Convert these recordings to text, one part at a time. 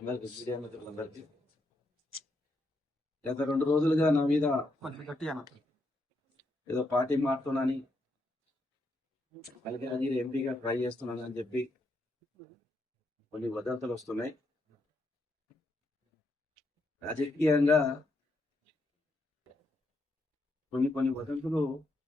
అందరికి మీడియా మిత్రులందరికీ గత రెండు రోజులుగా నా మీద ఏదో పార్టీ మారుతున్నానని అలాగే నేను ఎంపీగా ట్రై చేస్తున్నాను అని చెప్పి కొన్ని వదంతులు వస్తున్నాయి. రాజకీయంగా కొన్ని కొన్ని వదంతులు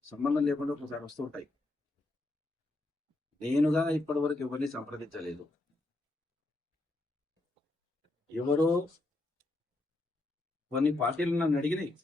సంబంధం లేకుండా ఒకసారి వస్తుంటాయి నేనుగా ఇప్పటి వరకు ఎవరిని సంప్రదించలేదు. ఎవరో కొన్ని పార్టీలు నన్ను అడిగినాయి.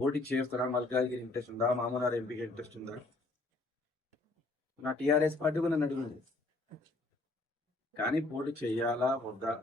పోటీ చేస్తారా? మల్కాజ్గిరి ఇంట్రెస్ట్ ఉందా? మామూలు ఎంపీకి ఇంట్రెస్ట్ ఉందా? నా టీఆర్ఎస్ పార్టీ కూడా నన్ను అడిగింది. కానీ పోటీ చేయాలా? వద్దా?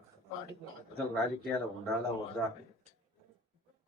అసలు రాజకీయాలు ఉండాలా? వద్దా?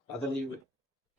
అసలు ఈ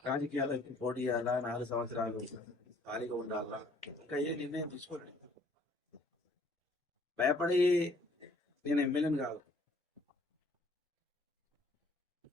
రాజకీయాలకి పోటీ చేయాలా? నాలుగు సంవత్సరాలు ఖాళీగా ఉండాలా? ఇంకా ఏ నిర్ణయం తీసుకోలేదు. భయపడి నేను ఎమ్మెల్యేని కాదు.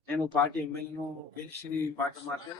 నేను పార్టీ ఎమ్మెల్యేను గెలిచి పార్టీ మారితే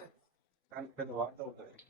దానికి పెద్ద వార్త ఉంటుంది.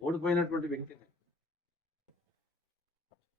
ఓడిపోయినటువంటి వ్యక్తిని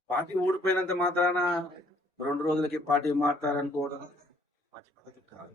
పార్టీ ఓడిపోయినంత మాత్రాన రెండు రోజులకి పార్టీ మారుతారనుకోవడం మంచి పద్ధతి కాదు.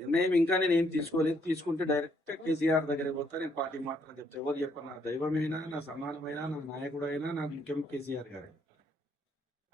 నిర్ణయం ఇంకా నేను ఏం తీసుకోలేదు. తీసుకుంటే డైరెక్ట్ కేసీఆర్ దగ్గరికి పోతా నేను పార్టీ మాత్రం చెప్తా. ఎవరు చెప్పాను నా దైవమైనా నా సమానమైనా నా నాయకుడు అయినా నా ముఖ్యం కేసీఆర్ గారే.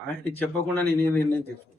ఆయనకి చెప్పకుండా నేను నిర్ణయం తీసుకుంటాను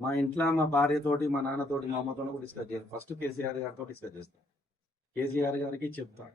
మా ఇంట్లో మా భార్యతోటి మా నాన్నతోటి మా అమ్మతో కూడా డిస్కస్ చేస్తాను ఫస్ట్ కేసీఆర్ గారితో డిస్కస్ చేస్తాను కేసీఆర్ గారికి చెప్తా.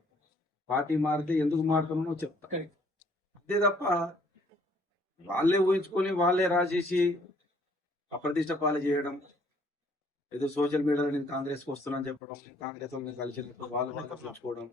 పార్టీ మారితే ఎందుకు మారుతున్నానో చెప్తా. అంతే తప్ప వాళ్ళే ఊహించుకొని వాళ్ళే రాసేసి అప్రతిష్ట పాలు చేయడం ఏదో సోషల్ మీడియాలో నేను కాంగ్రెస్కి వస్తున్నాను చెప్పడం కాంగ్రెస్ కలిసినట్టు వాళ్ళు వాళ్ళు చూసుకోవడం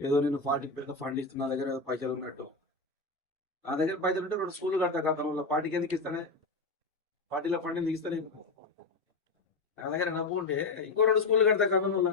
ఏదో నేను పార్టీకి పెద్ద ఫండ్ ఇస్తున్నా నా దగ్గర ఏదో పైసలు ఉన్నట్టు. నా దగ్గర పైసలు ఉంటే రెండు స్కూల్ కడతా గతంలో పార్టీకి ఎందుకు ఇస్తానే? పార్టీలో ఫండింగ్ ఎందుకు నా దగ్గర డబ్బు ఉంటే ఇంకో రెండు స్కూల్ కడతా కథనంలో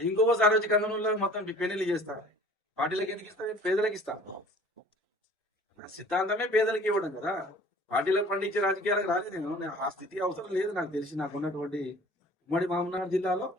ఇంకోసారి వచ్చి కథనంలో మొత్తం పెళ్ళి చేస్తా. పార్టీలకు ఎందుకు ఇస్తా పేదలకు ఇస్తా. నా సిద్ధాంతమే పేదలకు ఇవ్వడం కదా. పార్టీలకు పండించే రాజకీయాలకు రాలేదు నేను. నేను ఆ స్థితి అవసరం లేదు నాకు తెలిసి. నాకు ఉన్నటువంటి ఉమ్మడి మామనాడు జిల్లాలో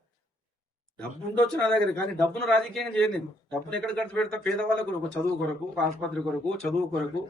డబ్బు ఉండొచ్చు నా దగ్గర. కానీ డబ్బును రాజకీయంగా చేయను నేను. డబ్బును ఎక్కడ ఖర్చు పెడతా? పేదవాళ్ళకు ఒక చదువు కొరకు ఒక ఆసుపత్రి కొరకు చదువు కొరకు.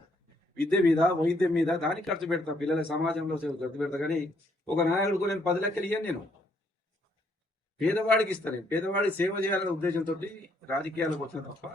విద్య మీద వైద్యం మీద దానికి ఖర్చు పెడతా పిల్లల సమాజంలో ఖర్చు పెడతా. కానీ ఒక నాయకుడికి నేను పది లెక్కలు ఇయ్యాను నేను. పేదవాడికి ఇస్తాను పేదవాడికి సేవ చేయాలనే ఉద్దేశంతో రాజకీయాలకు వచ్చిన తప్ప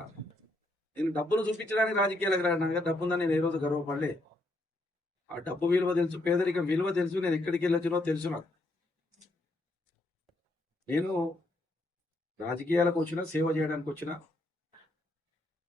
నేను డబ్బును చూపించడానికి రాజకీయాలకు రాను డబ్బు ఉందని నేను ఏ రోజు గర్వపడలే. ఆ డబ్బు విలువ తెలుసు పేదరికం విలువ తెలుసు నేను ఎక్కడికి వెళ్ళొచ్చినో తెలుసు నాకు. నేను రాజకీయాలకు వచ్చినా సేవ చేయడానికి వచ్చినా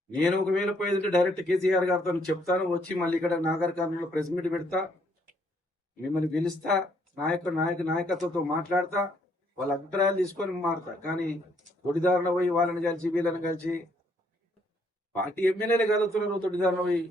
నేను ఒకవేళ పోయేదంటే డైరెక్ట్ కేసీఆర్ గారితో చెప్తాను వచ్చి మళ్ళీ ఇక్కడ నాగర్ కర్నూలులో ప్రెస్ మీట్ పెడతా మిమ్మల్ని పిలుస్తా నాయక నాయక నాయకత్వంతో మాట్లాడతా వాళ్ళ అభిప్రాయాలు తీసుకొని మారుతా. కానీ తొడిదారున పోయి వాళ్ళని కలిసి వీళ్ళని కలిసి పార్టీ ఎమ్మెల్యేలు కలుగుతున్నారు తొడిదారున పోయి.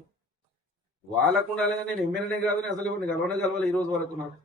వాళ్ళకు ఉండాలి నేను ఎమ్మెల్యేనే కాదు అసలు ఎవరిని కలవనే కలవాలి ఈ రోజు వరకు నాకు.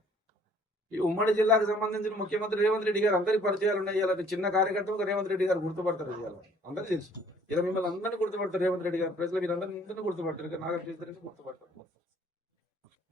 ఈ ఉమ్మడి జిల్లాకు సంబంధించిన ముఖ్యమంత్రి రేవంత్ రెడ్డి గారు అందరికి పరిచయాలు ఉన్నాయి. చిన్న కార్యకర్తలకు రేవంత్ రెడ్డి గారు గుర్తుపడతారు ఇవాళ. అందరికీ తెలుసు. ఇలా మిమ్మల్ని అందరినీ గుర్తుపడతారు రేవంత్ రెడ్డి గారు. ప్రజలు మీరు అందరినీ అందరినీ గుర్తుపడతారు? ఇక నాగర్ చేస్తారని గుర్తుపడతారు?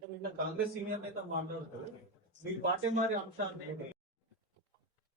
అంటే నిన్న కాంగ్రెస్ సీనియర్ నేత మాట్లాడుతారు. మీ పార్టీ మారి అంశాన్ని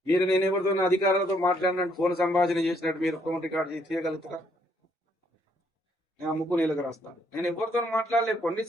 మీరు నేను ఎవరితో అధికారులతో మాట్లాడినట్టు ఫోన్ సంభాషణ చేసినట్టు మీరు ఫోన్ రికార్డ్ చేసి చేయగలుగుతారా నేను ముక్కు నీళ్ళకి రాస్తాను. నేను ఎవరితో మాట్లాడలేదు. కొన్ని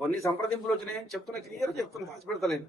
కొన్ని సంప్రదింపులు వచ్చినాయి చెప్తున్నా. క్లియర్ చెప్తున్నా. దాచిపెడతలేను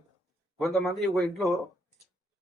కొంతమంది ఒక ఇంట్లో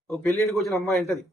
ఒక పెళ్ళింటికి వచ్చిన అమ్మాయి ఉంటది.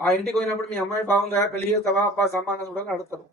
ఆ ఇంటికి పోయినప్పుడు మీ అమ్మాయి బాగుందా? పెళ్ళి చేస్తావా? అబ్బా సమానం కూడా అడుగుతారు.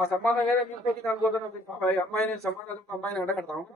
ఆ సమానం కదా మీకు వచ్చింది అమ్మాయిని సమానం అమ్మాయిని అడగడతాము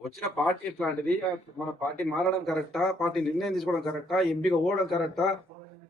వచ్చిన పార్టీ ఎట్లాంటిది మన పార్టీ మారడం కరెక్టా? పార్టీ నిర్ణయం తీసుకోవడం కరెక్టా? ఎంపిక ఓవడం కరెక్టా?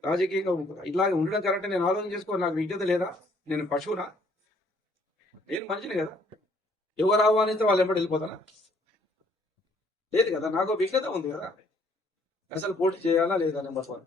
రాజకీయంగా ఇలాగ ఉండడం కరెక్ట్. నేను ఆలోచన చేసుకో నాకు విజ్ఞత లేదా? నేను పశువునా? నేను మనిషిని కదా. ఎవరు ఆహ్వానిస్తే వాళ్ళు ఎంబడి వెళ్ళిపోతానా లేదు కదా నాకు విఘ్నత ఉంది కదా. అసలు పోటీ చేయాలా లేదా నెంబర్ వన్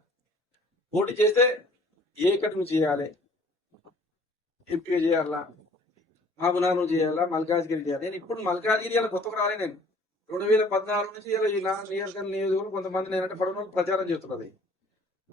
పోటీ చేస్తే ఏ ఇక్కడి చేయాలి? ఎంపిక చేయాలా? మాగునాను చేయాలా? మల్కాజ్గిరి చేయాలి? నేను ఇప్పుడు మల్కాజ్గిరి అలా కొత్తగా రాలే నేను. రెండు వేల పద్నాలుగు నుంచి ఇలా ఈ నా నియోజకవర్గం నియోజకవర్గం కొంతమంది నేనంటే పడవ ప్రచారం చేస్తున్నది.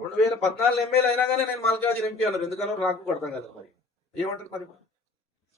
రెండు వేల పద్నాలుగు ఎమ్మెల్యే అయినా కానీ నేను మల్కాజ్గిరి ఎంపీ అన్నారు ఎందుకన్నా నాకు అర్థం కదా మరి. ఏమంటారు మరి?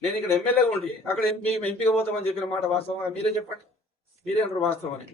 నేను ఇక్కడ ఎమ్మెల్యేగా ఉండి అక్కడ ఎంపీ ఎంపీగా పోతామని చెప్పిన మాట వాస్తవం మీరే చెప్పండి. మీరే అంటారు వాస్తవం అని?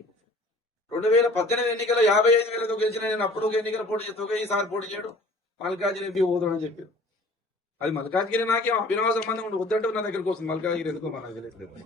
రెండు వేల పద్దెనిమిది ఎన్నికల యాభై ఐదు వేలతో గెలిచిన నేను అప్పుడు ఒక ఎన్నికల పోటీ చేస్తే ఈసారి పోటీ చేయడు. మల్కాజ్గిరి ఎంపీ పోతాడని చెప్పారు. అది మల్కాజ్గిరి నాకేం అభినవ సంబంధం ఉండి వద్దంటే నా దగ్గరకు వస్తుంది. మల్కాజ్గిరి ఎందుకో మన తెలియదు.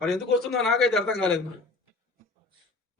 మరి ఎందుకు వస్తుందో నాకైతే అర్థం కాలేదు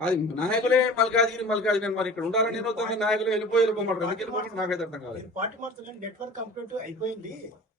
అది నాయకులే మల్కాజ్గిరి మల్కాజ్గిరి మరి ఇక్కడ ఉండాలని నేను వద్దాను నాయకులు వెళ్ళిపోయి వెళ్ళిపోమంటారు. ఎందుకు వెళ్ళిపోమంటారు? నాకైతే అర్థం కాలేదు. పార్టీ మార్చలేదు నెట్వర్క్ కంప్లీట్ అయిపోయింది.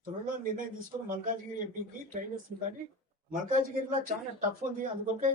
త్వరలో నిర్ణయం తీసుకుని మల్కాజ్గిరి ఎంపీకి ట్రైన్ చేస్తుంది కానీ మల్కాజ్గిరిలో చాలా టఫ్ ఉంది. అందుకొకే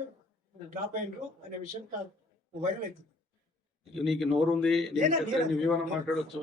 డ్రాప్ అయినరు అనే విషయం వైరల్ అవుతుంది. నీకు నోరు ఉంది. నువ్వేమైనా మాట్లాడొచ్చు.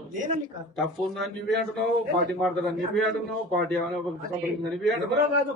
టఫ్ ఉందని నువ్వే అంటున్నావు? పార్టీ మారుతాడని నువ్వే అంటున్నావు? పార్టీ నువ్వే అంటున్నావు?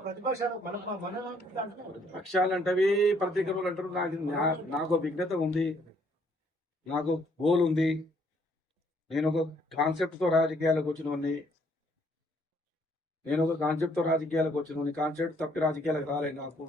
పక్షాలు అంటవి ప్రతీకములు అంటారు. నాకు నాకు విఘ్నత ఉంది. నాకు గోల్ ఉంది. నేను ఒక కాన్సెప్ట్తో రాజకీయాలకు వచ్చినోని నేను ఒక కాన్సెప్ట్తో రాజకీయాలకు వచ్చినోని కాన్సెప్ట్ తప్పి రాజకీయాలకు రాలేదు నాకు.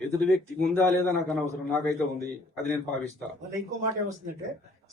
ఎదుటి వ్యక్తి ఉందా లేదా నాకు అనవసరం. నాకైతే ఉంది. అది నేను భావిస్తా. మళ్ళీ ఇంకో మాట ఏమొస్తుందంటే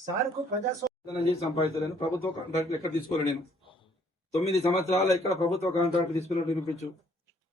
సార్కు ప్రజాస్వామ్యం వాగ్దానం చేసి సంపాదించలేను ప్రభుత్వ కాంట్రాక్ట్లు ఎక్కడ తీసుకోలేను నేను. తొమ్మిది సంవత్సరాలు ఇక్కడ ప్రభుత్వ కాంట్రాక్ట్ తీసుకున్నట్టు వినిపించు.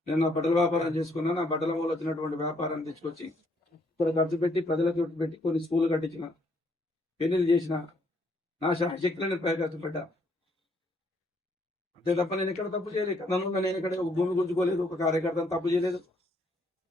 నేను నా బట్టల వ్యాపారం చేసుకున్నా నా బట్టల మూల వచ్చినటువంటి వ్యాపారాన్ని తీసుకొచ్చి ఇక్కడ ఖర్చు పెట్టి ప్రజలకు పెట్టి కొన్ని స్కూల్ కట్టించిన పెళ్ళిళ్ళు చేసిన నా శక్తిలో నేను పై ఖర్చు పెట్టా అంతే తప్ప నేను ఎక్కడ తప్పు చేయలేదు. కథనంలో నేను ఇక్కడ ఒక భూమి గుంజుకోలేదు ఒక కార్యకర్తను తప్పు చేయలేదు.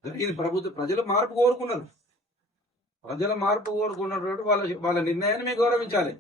జరిగింది ప్రభుత్వం ప్రజలు మార్పు కోరుకున్నారు ప్రజల మార్పు కోరుకున్నటువంటి వాళ్ళ వాళ్ళ నిర్ణయాన్ని మేము గౌరవించాలి.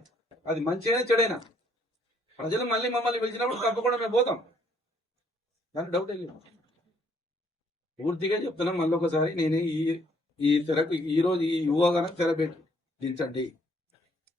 అది మంచిగా చెడైనా. ప్రజలు మళ్ళీ మమ్మల్ని పిలిచినప్పుడు తప్పకుండా మేము పోతాం. దాని డౌట్ ఏం లేదు. పూర్తిగా చెప్తున్నాం మళ్ళీ ఒకసారి నేను ఈ ఈ తెరకు ఈ రోజు ఈ యువగానం తెరబెట్టి దించండి.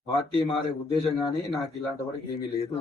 పార్టీ మారే ఉద్దేశం కానీ నాకు ఇలాంటి వరకు ఏమీ లేదు.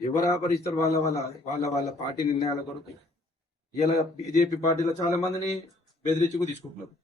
ఎవరు ఆపరిస్తారు వాళ్ళ వాళ్ళ వాళ్ళ వాళ్ళ పార్టీ నిర్ణయాల కొరకు? ఇలా బీజేపీ పార్టీలో చాలా మందిని బెదిరించుకు తీసుకుంటున్నారు.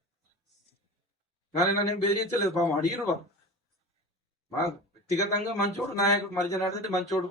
కానీ నన్ను బెదిరించలేదు పాము అడిగిరు వాళ్ళు. మా వ్యక్తిగతంగా మంచోడు నాయకుడు మరిజనాడు మంచోడు.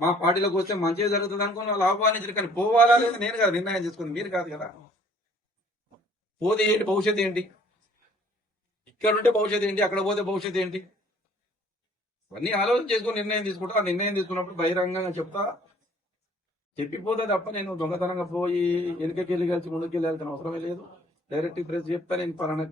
మా పార్టీలోకి వస్తే మంచిగా జరుగుతుంది అనుకుని వాళ్ళు ఆహ్వానించారు కానీ పోవాలా లేదా నేను కదా నిర్ణయం చేసుకుంది మీరు కాదు కదా. పోతే ఏంటి భవిష్యత్తు ఏంటి? ఇక్కడ ఉంటే భవిష్యత్తు ఏంటి అక్కడ పోతే భవిష్యత్తు ఏంటి? ఇవన్నీ ఆలోచన చేసుకుని నిర్ణయం తీసుకుంటా ఆ నిర్ణయం తీసుకున్నప్పుడు బహిరంగంగా చెప్తా. చెప్పిపోతా తప్ప నేను దొంగతనంగా పోయి వెనుకకి వెళ్ళి కలిసి ముందుకు వెళ్ళి వెళ్తాను అవసరమే లేదు. డైరెక్ట్ ప్రెస్ చెప్తా నేను పలానా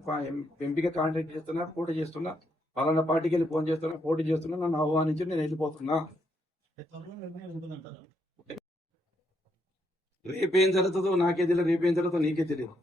ఎంపిక కాంటాక్ట్ చేస్తున్నా పోటీ చేస్తున్నా పలానా పార్టీకి వెళ్ళి ఫోన్ చేస్తున్నా పోటీ చేస్తున్నా నన్ను ఆహ్వానించి నేను వెళ్ళిపోతున్నా. రేపేం జరుగుతుందో నాకే తెలియదు రేపేం జరుగుతుందో నీకే తెలియదు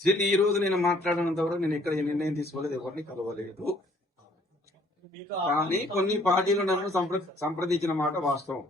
స్టిల్ ఈ రోజు నేను మాట్లాడినంత వరకు నేను ఎక్కడ నిర్ణయం తీసుకోలేదు ఎవరిని కలవలేదు. కానీ కొన్ని పార్టీలు నన్ను సంప్ర- సంప్రదించిన మాట వాస్తవం.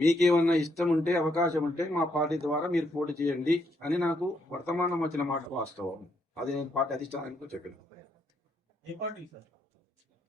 మీకేమన్నా ఇష్టం ఉంటే అవకాశం ఉంటే మా పార్టీ ద్వారా మీరు పోటీ చేయండి అని నాకు వర్తమానం వచ్చిన మాట వాస్తవం. అది నేను పార్టీ అధిష్టానానికి చెప్పిన.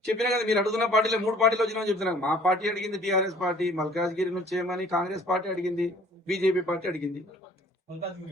చెప్పిన కదా మీరు అడుగుతున్న పార్టీలో మూడు పార్టీలు వచ్చినా చెప్తున్నాను మా పార్టీ అడిగింది టీఆర్ఎస్ పార్టీ మల్కాజ్గిరి నుంచి చేయమని కాంగ్రెస్ పార్టీ అడిగింది బీజేపీ పార్టీ అడిగింది.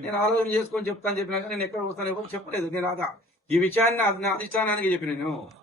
నేను ఆలోచన చేసుకొని చెప్తాను చెప్పినాక నేను ఎక్కడ వస్తాను ఎవరు చెప్పలేదు. నేను అదా ఈ విషయాన్ని అధిష్టానానికి చెప్పిన నేను.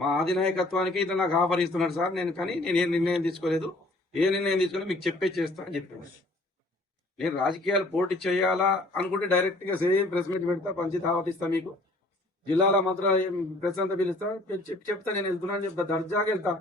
మా అధినాయకత్వానికి ఇట్లా నాకు ఆఫర్ ఇస్తున్నాడు సార్. నేను కానీ నేను ఏ నిర్ణయం తీసుకోలేదు. ఏ నిర్ణయం తీసుకోలేదు మీకు చెప్పే చేస్తా అని చెప్పాను నేను రాజకీయాలు పోటీ చేయాలా అనుకుంటే డైరెక్ట్గా సేమ్ ప్రెస్ మీట్ పెడతా పంచి దావతిస్తా మీకు. జిల్లాల మాత్రం ప్రెస్ అంతా పిలుస్తా చెప్పి చెప్తా నేను వెళ్తున్నాను చెప్తా దర్జాగా వెళ్తా.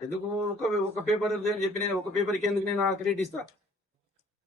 ఎందుకు ఒక ఒక పేపర్ చెప్పి నేను ఒక పేపర్కి ఎందుకు నేను ఆ క్రెడిట్ ఇస్తా?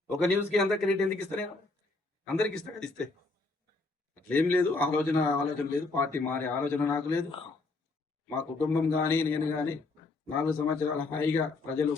ఒక న్యూస్కి అంత క్రెడిట్ ఎందుకు ఇస్తా నేను? అందరికి ఇస్తా కదా ఇస్తే. అట్లేం లేదు ఆలోచన ఆలోచన లేదు పార్టీ మారే ఆలోచన నాకు లేదు. మా కుటుంబం కానీ నేను కానీ నాలుగు సంవత్సరాల హాయిగా ప్రజలు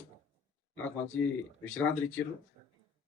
నాకు మంచి విశ్రాంతిని ఇచ్చారు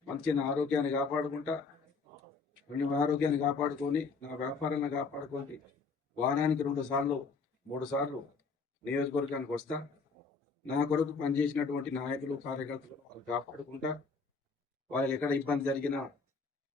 మంచి నా ఆరోగ్యాన్ని కాపాడుకుంటా రెండు ఆరోగ్యాన్ని కాపాడుకొని నా వ్యాపారాన్ని కాపాడుకొని వారానికి రెండు సార్లు మూడు సార్లు నియోజకవర్గానికి వస్తా. నా కొరకు పనిచేసినటువంటి నాయకులు కార్యకర్తలు వాళ్ళు కాపాడుకుంటా. వాళ్ళకి ఎక్కడ ఇబ్బంది జరిగినా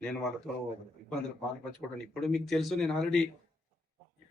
నేను వాళ్ళతో ఇబ్బందులు పాల్పంచుకోవడానికి ఇప్పుడు మీకు తెలుసు నేను ఆల్రెడీ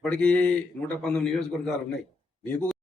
ఇప్పటికీ నూట పంతొమ్మిది నియోజకవర్గాలు ఉన్నాయి. మీకు